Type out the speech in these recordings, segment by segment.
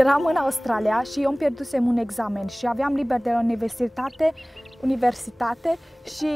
eram în Australia și eu îmi pierdusem un examen și aveam liber de la universitate, universitate și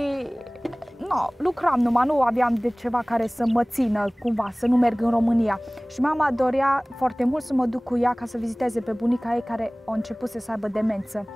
no, lucram numai, nu aveam de ceva care să mă țină cumva, să nu merg în România. Și mama dorea foarte mult să mă duc cu ea ca să viziteze pe bunica ei care a început să aibă demență.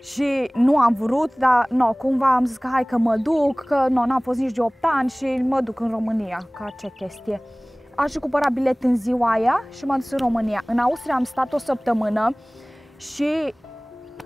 Și nu am vrut, dar no, cumva am zis că hai că mă duc, că nu, n-am fost nici de 8 ani și mă duc în România, ca ce chestie. Aș și cumpăra bilet în ziua aia și m-am dus în România. În Austria am stat o săptămână și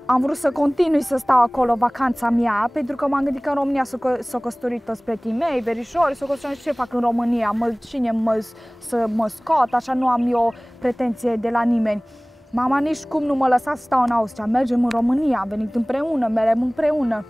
am vrut să continui să stau acolo vacanța mea, pentru că m-am gândit că în România s-au căsătorit toți prietenii mei, verișori, s-au căsătorit ce fac în România, mă, cine mă, să mă scot, așa nu am eu pretenție de la nimeni. Mama nici cum nu mă lăsa să stau în Austria, mergem în România, am venit împreună, mergem împreună.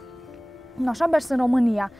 Așa am mers în România.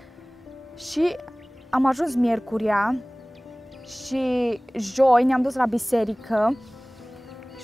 Și am ajuns miercuria și joi ne-am dus la biserică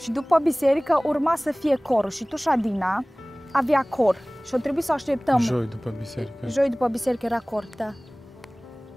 și după biserică urma să fie cor și Tușadina avea cor și o trebuie să așteptăm. Joi după biserică. Joi după biserică era cor, da.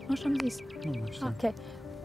Nu așa am zis. Nu mai știu. Ok.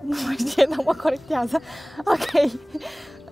Nu mai știe, dar mă corectează. Ok.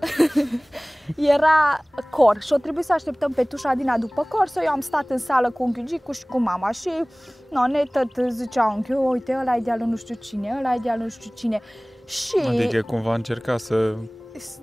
era cor și o trebuie să așteptăm pe Tușadina după cor, să eu am stat în sală cu unchiul Gicu și cu mama și no, ne tot zicea unchiul, uite, ăla e de nu știu cine, ăla e de nu știu cine. Și... Adică cumva încerca să...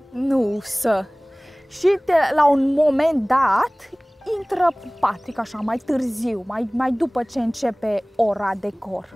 Nu, să... Și de, la un moment dat intră Patrick așa mai târziu, mai, mai după ce începe ora de cor.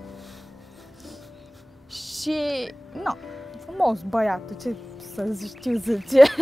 Și, nu, frumos băiatul, ce să știu zice.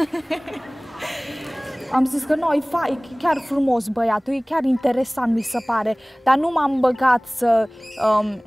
Am zis că nu, e, fa- e chiar frumos băiatul, e chiar interesant mi se pare, dar nu m-am băgat să... Um,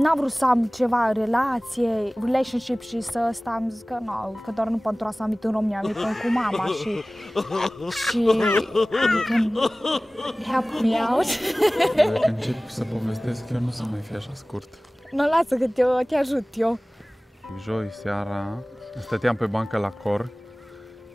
n-am vrut să am ceva relație, relationship și să ăsta am zis că nu, că doar nu pentru asta am venit în România, am venit cu mama și și help me out. Dacă încep să povestesc, eu nu să mai fie așa scurt. Nu, lasă că te, te ajut eu. Joi seara stăteam pe bancă la cor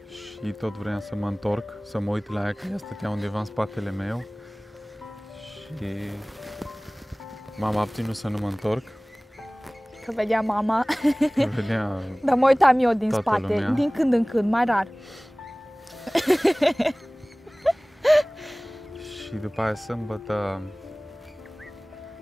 și tot vreau să mă întorc, să mă uit la ea, că ea stătea undeva în spatele meu și mama a obținut să nu mă întorc. Că vedea mama, Că vedea dar mă uitam eu din Toată spate, lumea. din când în când, mai rar. și după aia sâmbătă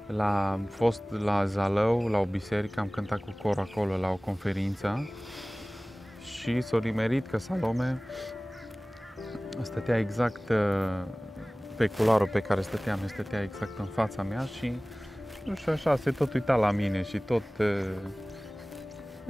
la, am fost la Zalău, la o biserică, am cântat cu cor acolo la o conferință și s-a nimerit că Salome stătea exact uh, pe culoarul pe care stăteam, stătea exact în fața mea și nu știu așa, se tot uita la mine și tot uh,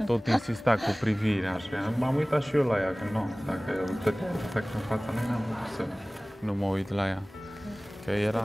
tot insista cu privirea așa. M-am uitat și eu la ea, că nu, dacă stătea exact în fața mea, n-am putut să nu mă uit la ea. Că era...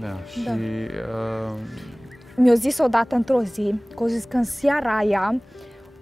Da, și Da. Uh, Mi-a zis odată într-o zi, că a zis că în seara aia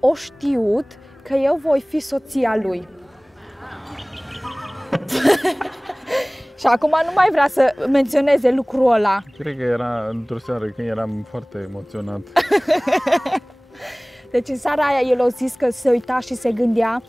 o știut că eu voi fi soția lui. Și acum nu mai vrea să menționeze lucrul ăla. cred că era într-o seară când eram foarte emoționat. Deci în seara aia el a zis că se uita și se gândea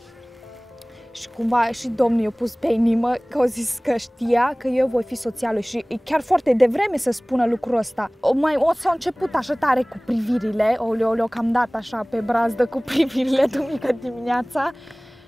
și cumva și domnul i-a pus pe inimă că a zis că știa că eu voi fi soția lui și e chiar foarte devreme să spună lucrul ăsta. O, mai, o s-a început așa tare cu privirile, o le-o, le-o cam dat așa pe brazdă cu privirile duminică dimineața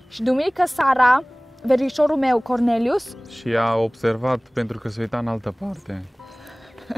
și duminică seara verișorul meu, Cornelius, Și a observat pentru că se uita în altă parte.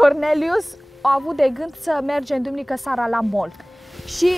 Cornelius a avut de gând să mergem duminică seara la mall. Și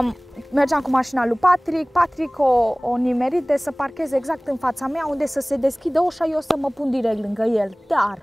um, mergeam cu mașina lui Patrick, Patrick o, o nimerit de să parcheze exact în fața mea, unde să se deschidă ușa, eu să mă pun direct lângă el. Dar,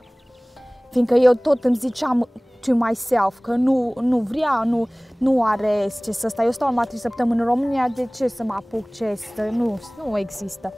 fiindcă eu tot îmi ziceam to myself că nu, nu vrea, nu, nu are ce să stai. Eu stau numai 3 săptămâni în România, de ce să mă apuc ce să... Nu, nu există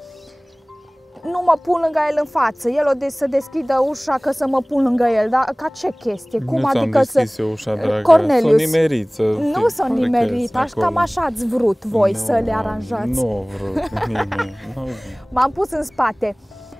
nu mă pun lângă el în față. El o de să deschidă ușa că să mă pun lângă el, dar ca ce chestie? Cum nu adică ți-am să... deschis eu ușa, dragă. Cornelius. S-o nimerit să Nu s-a fii nimerit, parcă așa cam acolo. așa ați vrut voi Nu, să le am- aranjați. Nu vrut nimeni. Nu. M-am pus în spate.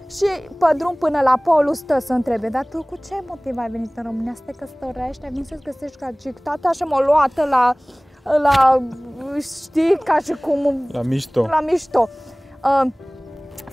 Și pe drum până la Polu stă să întrebe, dar tu cu ce motiv ai venit în România? Să te căsătorești? Ai venit să-ți găsești ca și tata și m-a luat la, la, știi, ca și cum La mișto. la mișto. Uh,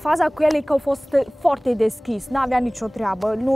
faza cu el e că a fost foarte deschis, n-avea nicio treabă, nu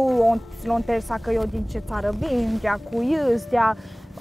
l-a interesat că eu din ce țară vin, de cu iâs, de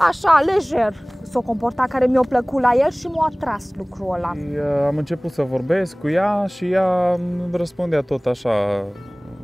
așa, lejer, s-a s-a comportat, care mi-a plăcut la el și m-a atras lucrul ăla. Și, uh, am început să vorbesc cu ea și ea îmi răspundea tot așa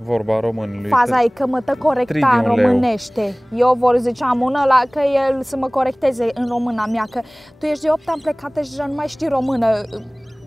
vorba românului. Faza e că mă tă corecta în Trigi un leu. românește. Eu vor ziceam una la că el să mă corecteze în româna mea, că tu ești de 8 ani plecată și deja nu mai știi română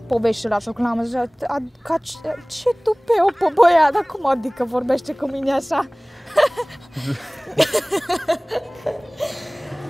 poveștile așa, când am zis, "A- ca ce, ce tupeu pe băiat, dar cum adică vorbește cu mine așa?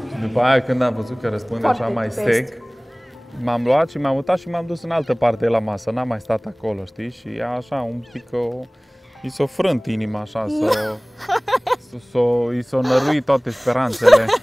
Și după aia când am văzut că răspunde Foarte așa mai pest. sec, m-am luat și m-am mutat și m-am dus în altă parte la masă. N-am mai stat acolo, știi? Și ea așa un pic o... I s-o frânt inima așa, s-o, s-o, s-o, i s-o năruit toate speranțele.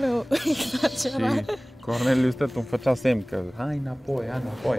Nu, exagerat. Și Cornelius tot îmi făcea semn că hai înapoi, hai înapoi.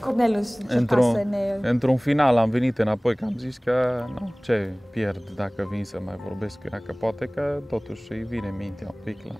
Cornelius încerca Într-un, să ne... într-un final am venit înapoi, că am zis că nu, ce pierd dacă vin să mai vorbesc cu ea, că poate că totuși îi vine mintea un pic la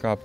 cap.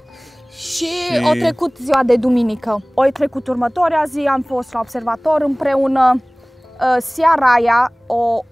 Și, o trecut ziua de duminică. O trecut următoarea zi, am fost la observator împreună. Uh, Seara aia, o,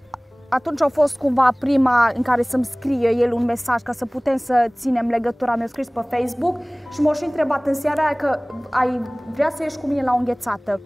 atunci a fost cumva prima în care să-mi scrie el un mesaj ca să putem să ținem legătura. Mi-a scris pe Facebook și m-a și întrebat în seara aia că ai vrea să ieși cu mine la o înghețată.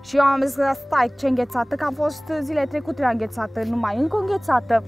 Și eu am zis că stai, ce înghețată, că am fost zile trecute la înghețată, numai încă o înghețată.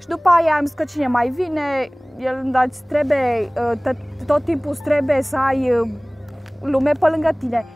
Și după aia am zis că cine mai vine, el dar îți trebuie, uh, tot, tot timpul îți trebuie să ai uh, lume pe lângă tine.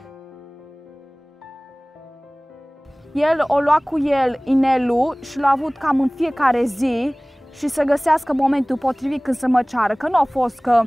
El o lua cu el inelul și l-a avut cam în fiecare zi și să găsească momentul potrivit când să mă ceară. Că nu a fost că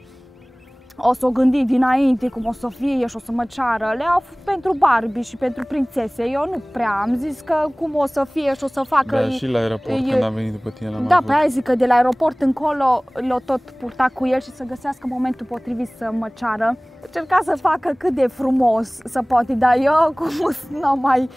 o să o gândi dinainte cum o să fie și o să mă ceară. Le-au f- pentru Barbie și pentru prințese. Eu nu prea am zis că cum o să fie și o să facă... Da, și la aeroport, e- când am venit după tine, l-am Da, avut. pe aia zic că de la aeroport încolo l-o tot purta cu el și să găsească momentul potrivit să mă ceară. Încerca să facă cât de frumos să poate, dar eu cum nu mai...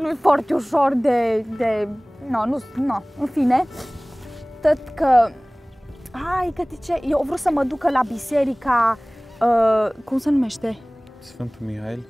nu e foarte ușor de... de no, nu, no, în fine. Tot că... Hai, că ce, eu vreau să mă ducă la biserica... Uh, cum se numește? Sfântul Mihail.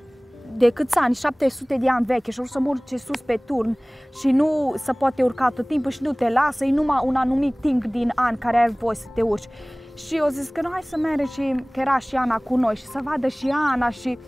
de câți ani, 700 de ani veche și o să mă urce sus pe turn și nu se poate urca tot timpul și nu te lasă, e numai un anumit timp din an care ai voie să te urci. Și eu zis că nu, hai să mergem și că era și Ana cu noi și să vadă și Ana și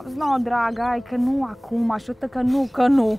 am zis, nu, dragă, hai că nu acum, ajută că nu, că nu.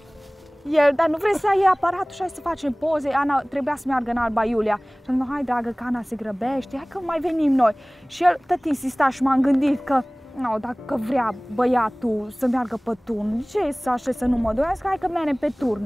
El, dar nu vrei să iei aparatul și hai să facem poze. Ana trebuia să meargă în Alba Iulia. Și am zis, hai dragă, că Ana se grăbește, hai că mai venim noi. Și el tot insista și m-am gândit că No, dacă vrea băiatul să meargă pe turn, ce să așa să nu mă doiesc, hai că mergem pe turn.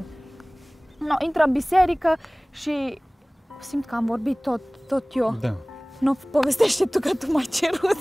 No, intră în biserică și simt că am vorbit tot, tot eu. Da. Nu povestește tu că tu m-ai cerut.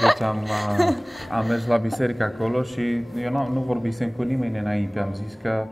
Deci am, uh, am mers la biserică acolo și eu nu, nu vorbisem cu nimeni înainte. Am zis că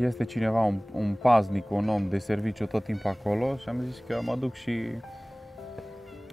este cineva, un, un paznic, un om de serviciu tot timpul acolo și am zis că mă duc și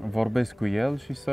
vorbesc cu el și să,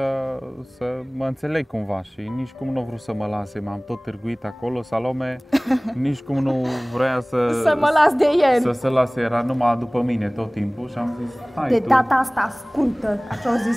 să mă înțeleg cumva și nici cum nu vreau să mă lase, m-am tot târguit acolo, Salome nici cum nu vrea să, Să mă las de el. să se lase, era numai după mine tot timpul și am zis, hai De tu. data asta ascultă, așa au zis,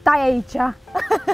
stai aici.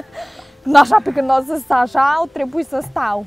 nu așa pe când o să stau așa, au trebuit să stau.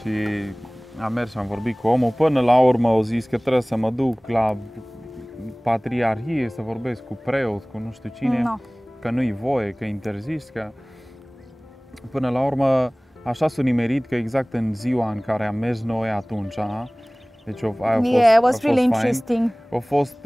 Și am mers și am vorbit cu omul. Până la urmă au zis că trebuie să mă duc la patriarhie să vorbesc cu preot, cu nu știu cine, No. că nu-i voie, că e interzis, că... Până la urmă, așa s-a nimerit că exact în ziua în care am mers noi atunci, deci o, aia a fost, Yeah, it a was fost really fain. interesting. A fost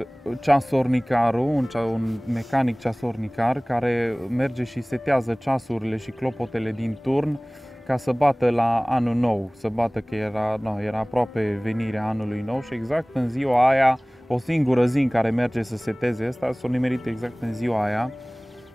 ceasornicarul, un, cea- un mecanic ceasornicar care merge și setează ceasurile și clopotele din turn ca să bată la anul nou, să bată că era, no, era aproape venirea anului nou și exact în ziua aia, o singură zi în care merge să seteze asta, s-a nimerit exact în ziua aia,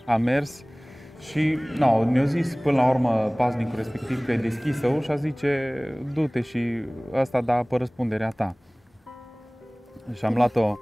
a mers și no, ne-a zis până la urmă paznicul respectiv că e deschisă ușa, zice du-te și asta da pe răspunderea ta. Și am luat-o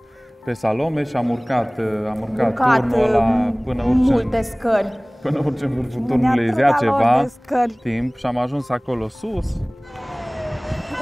pe Salome și am urcat, uh, am urcat, Urcat, turnul ăla până urcem, Multe scări. până urcem vârful Ne-a turnului, îți ia trădat lor ceva de scări. timp și am ajuns acolo sus.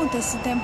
Unde suntem?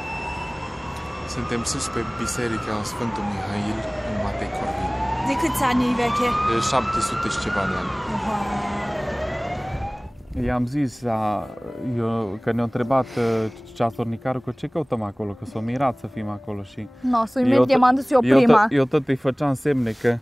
Suntem sus pe biserica Sfântul Mihail în Matei Corvin. De câți ani e veche? De 700 și ceva de ani. I-am zis a, eu, că ne-a întrebat uh, ceasornicarul că ce căutăm acolo, că s-a mirat să fim acolo și Nu, no, să Eu mergem, tot- m-am dus eu eu prima. tot, eu tot îi făceam semne că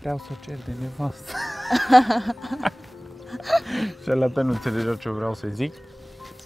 vreau să o cer de nevastă. și ăla nu înțelegea ce vreau să zic.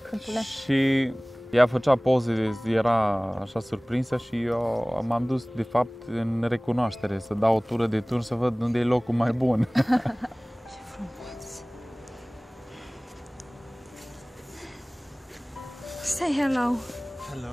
Scumpule. Și ea făcea poze, era așa surprinsă și eu m-am dus de fapt în recunoaștere, să dau o tură de turn să văd unde e locul mai bun. Ce frumos. Say hello. Hello.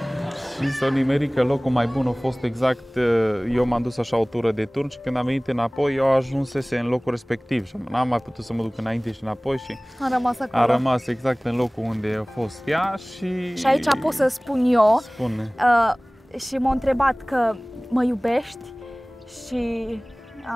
și s-a nimerit că locul mai bun a fost exact, uh, eu m-am dus așa o tură de turn și când am venit înapoi, eu ajunsese în locul respectiv și n-am mai putut să mă duc înainte și înapoi și Am rămas acolo. a rămas exact în locul unde a fost ea și... Și aici pot să spun eu Spune. uh, și m-a întrebat că mă iubești și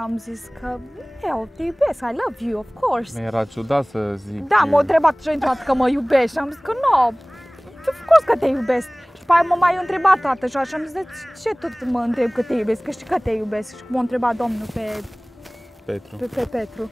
am zis că eu te iubesc, I love you, of course. Mi-era ciudat să zic... Da, m-a întrebat și intrat că mă iubești și am zis că nu, of course că te iubesc. Și după aia m-a mai întrebat toată și așa am zis, de ce tot mă întreb că te iubesc, că știi că te iubesc. Și m-a întrebat domnul pe, Petru. pe, pe Petru.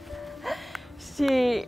Și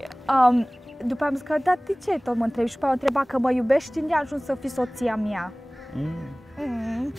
um, după aia am zis că, da, de ce tot mă întreb? Și după aia m-a întrebat că mă iubești și de ajuns să fii soția mea. Mm. Mm.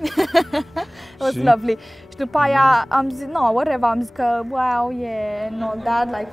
It was Și? lovely. Și după aia am zis, no, whatever, am zis că, wow, yeah, no, dad, like,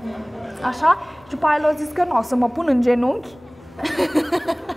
așa. Și după aia l-a zis că nu, să mă pun în genunchi.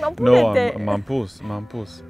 nu, Nu, pune-te, am, m-am pus, m-am pus.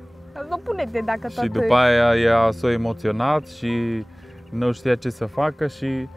nu pune-te dacă tot... Și după aia ea s-a emoționat și nu știa ce să facă și e,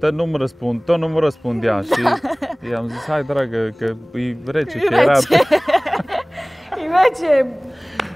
tot nu-mi răspund, tot nu-mi răspundea și i-am zis, hai dragă, că e rece, că era, Rece. Îi rece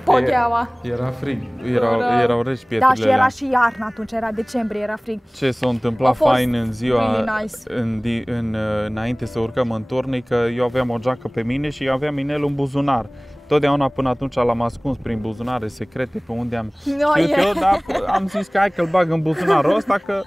pocheaua. era frig, erau, Era- erau reci Da, pietrele și era alea. și iarnă atunci, era decembrie, era frig. Ce s-a A întâmplat fost fain în ziua, really nice. în, di- în, uh, înainte să urcăm în turnii, că eu aveam o geacă pe mine și aveam inelul în buzunar. Totdeauna până atunci l-am ascuns prin buzunare secrete pe unde am No, știut e. eu, dar am zis că hai că-l bag în buzunarul ăsta că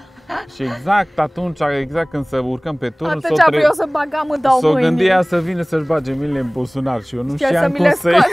și exact atunci, exact când să urcăm pe turn, Atunci s-o, tre- eu să bagam în două s-o mâini. gândea să vină să-și bage mâinile în buzunar și eu nu Și el să știam mi cum le să-i... scot.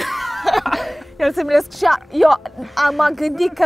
El să mi le sc- și a- eu am m-am gândit că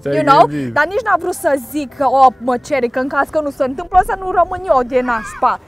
Ți-ai you know, gândit. dar nici n-am vrut să zic că o, mă cere, că în caz că nu se întâmplă să nu rămân eu de nașpa.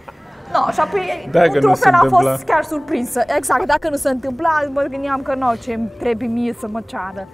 No, și apoi, Dacă într-un nu se fel, a întâmpla. fost chiar surprinsă. Exact, dacă nu se întâmpla, mă gândeam că nu, ce îmi trebuie mie să mă ceară.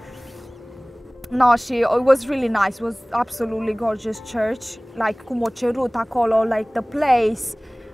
No, și it was really nice. It was absolutely gorgeous church. Like, cum o cerut acolo, like the place,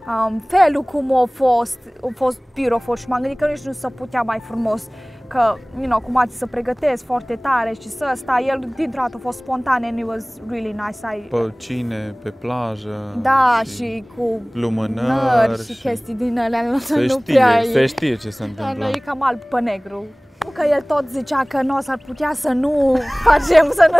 um, felul cum a fost, a fost beautiful și m-am gândit că nici nu se putea mai frumos că, you know, cum ați să pregătesc foarte tare și să ăsta, el dintr-o dată a fost spontan and it was really nice. I, Pe cine, pe plajă da, și, cu lumânări nări și, și- chestii din alea, nu, se nu știe, prea e. se știe ce se Da, întâmplă. nu, e cam alb pe negru. Nu Că el tot zicea că nu s-ar putea să nu facem, să nu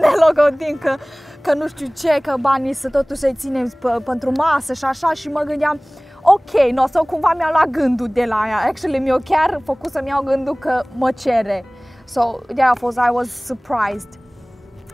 ne logodim, că, că nu știu ce, că banii să totuși să-i ținem pe, pentru masă și așa și mă gândeam, ok, nu, sau cumva mi-a luat gândul de la aia. Actually, mi-a chiar făcut să-mi iau gândul că mă cere. So, de a fost, I was surprised.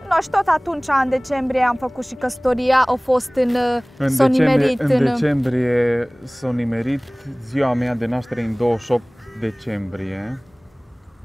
No, și tot atunci, în decembrie, am făcut și căsătoria, a fost în, În s-a decembrie, nimerit în în, decembrie s-a nimerit ziua mea de naștere în 28 decembrie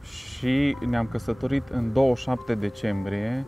și ne-am căsătorit în 27 decembrie.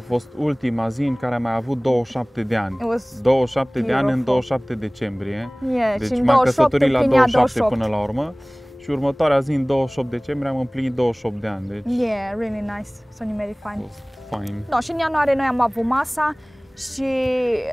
A fost ultima zi în care am mai avut 27 de ani. It was, 27 de ani în beautiful. 27 decembrie. yeah, Deci și în m-am 28 căsătorit la împlinea 27 până la urmă. Și următoarea zi, în 28 decembrie, am împlinit 28 de ani. Deci Yeah, really nice. S-a nimerit a fain. fost fain. No, și în ianuarie noi am avut masa și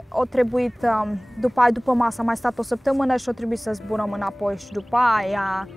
o trebuit, um, după aia, după masa, am mai stat o săptămână și o trebuit să zburăm înapoi și după aia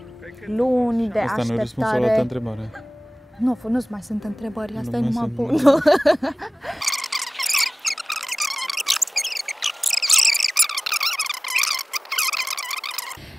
luni de Asta nu e răspunsul la altă așteptare. întrebare. Nu, nu mai sunt întrebări, asta Nu e mai numai sunt, bun.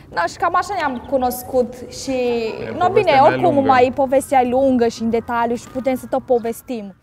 Da, și cam așa ne-am cunoscut și, no, povestea bine, mai oricum lungă. mai povestea e lungă și în detaliu și putem să tot povestim.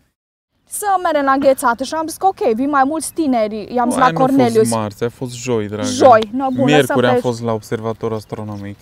Să mergem la înghețată și am zis că ok, vin mai mulți tineri, i-am zis Aia la nu a Cornelius. fost marți, a fost joi, dragă. Joi, no, bună, Miercuri să am pleci. fost la observator astronomic.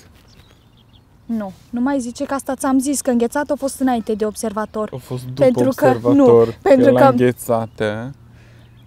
Nu, nu mai zice că asta ți-am zis, că înghețată a fost înainte de observator. A fost după Pentru că- observator, nu, pentru la că- înghețată.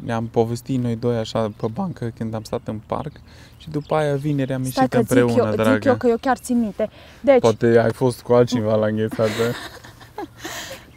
Ne-am povestit noi doi așa pe bancă când am stat în parc și după aia vineri am Stai ieșit că împreună, zic eu, dragă. zic eu că eu chiar țin minte. Deci, Poate ai fost cu altcineva la înghețată.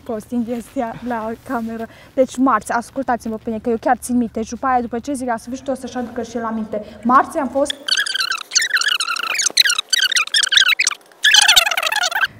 posting este la cameră. Deci marți, ascultați-mă pe mine, că eu chiar țin minte. Și după aia, după ce zic la sfârșit, o să-și aducă și el aminte. Marți am fost...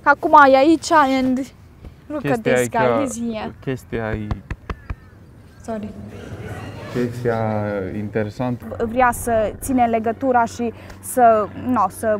Acum e aici and Look at this guy, he's here. chestia e Sorry. chestia interesantă. Vrea să ține legătura și să, no, să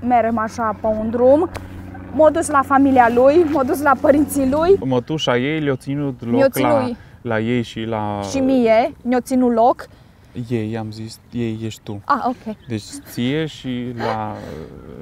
merem așa pe un drum. M-a dus la familia lui, m-a dus la părinții lui Mătușa ei le-a ținut loc Mi-o la, ținut- la ei și la și mie, ne-a ținut loc. Ei, am zis, ei ești tu. Ah, ok. Deci ție și la,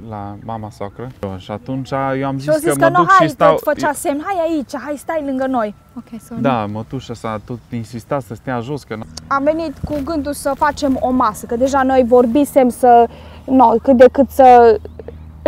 la mama sacră. Și atunci eu am Și au zis, zis că, că, mă nu, duc hai, și stau... tot făcea semn, hai aici, hai, stai lângă noi. Ok, sorry. Da, mătușa s-a tot insistat să stea jos, că n- Am venit cu gândul să facem o masă, că deja noi vorbisem să, no, cât de cât să...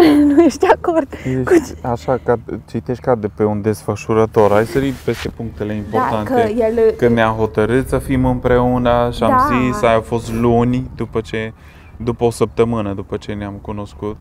nu ești de acord? Ești așa, ca, citești ca de pe un desfășurător. Ai sărit peste punctele Da, importante. că el... Când ne-am hotărât să fim împreună și am Da. zis, aia a fost luni după ce, după o săptămână după ce ne-am cunoscut.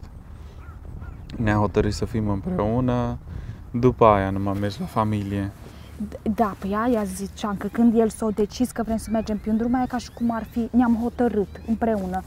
Ne-am hotărât să fim împreună. După aia nu m-am mers la familie. Da, păi aia ziceam că când el s-a decis că vrem să mergem pe un drum, aia e ca și cum ar fi, ne-am hotărât împreună.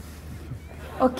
Ok.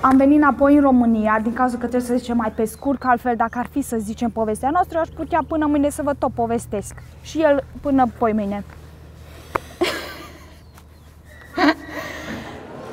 Am venit înapoi în România, din cauza că trebuie să zicem mai pe scurt, că altfel dacă ar fi să zicem povestea noastră, eu aș putea până mâine să vă tot povestesc. Și el până poi mâine.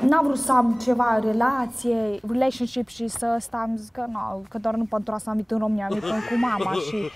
N-am vrut să am ceva relație, relationship și să stau, am zis că nu, că doar nu pentru asta am venit în România, am venit cu mama și...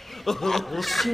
și